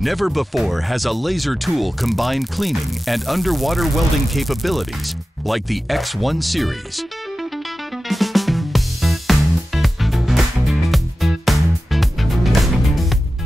Never before has a laser tool combined cleaning and underwater welding capabilities like the X1 series.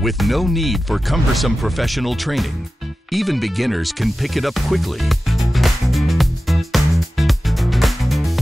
With no need for cumbersome professional training, even beginners can pick it up quickly,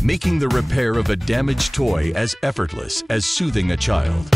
making the repair of a damaged toy as effortless as soothing a child.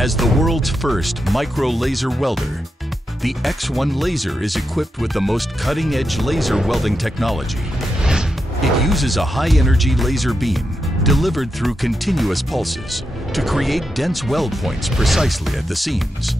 As the world's first micro laser welder, the X1 laser is equipped with the most cutting-edge laser welding technology. It uses a high-energy laser beam delivered through continuous pulses to create dense weld points precisely at the seams.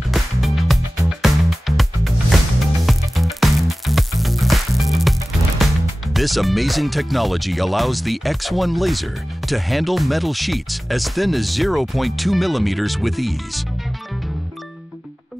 This amazing technology allows the X1 laser to handle metal sheets as thin as 0.2 millimeters with ease.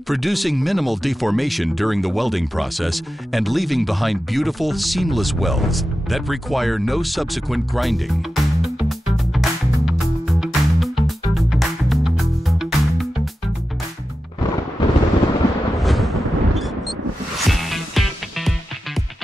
Producing minimal deformation during the welding process and leaving behind beautiful, seamless welds that require no subsequent grinding.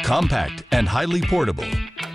Compact and highly portable,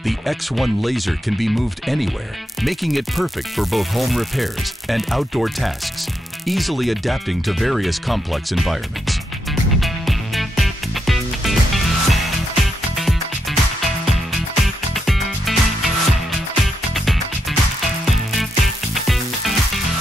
the X1 laser can be moved anywhere, making it perfect for both home repairs and outdoor tasks, easily adapting to various complex environments.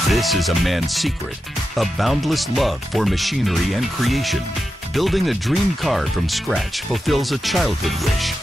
This is a man's secret, a boundless love for machinery and creation. Building a dream car from scratch fulfills a childhood wish.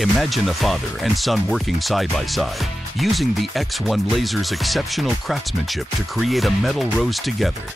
Imagine a father and son working side by side, using the X1 laser's exceptional craftsmanship to create a metal rose together.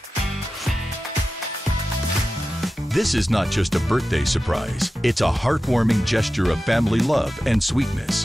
This is not just a birthday surprise, it's a heartwarming gesture of family love and sweetness.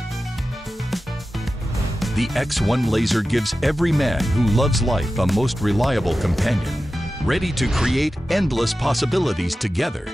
The X1 laser gives every man who loves life a most reliable companion, ready to create endless possibilities together.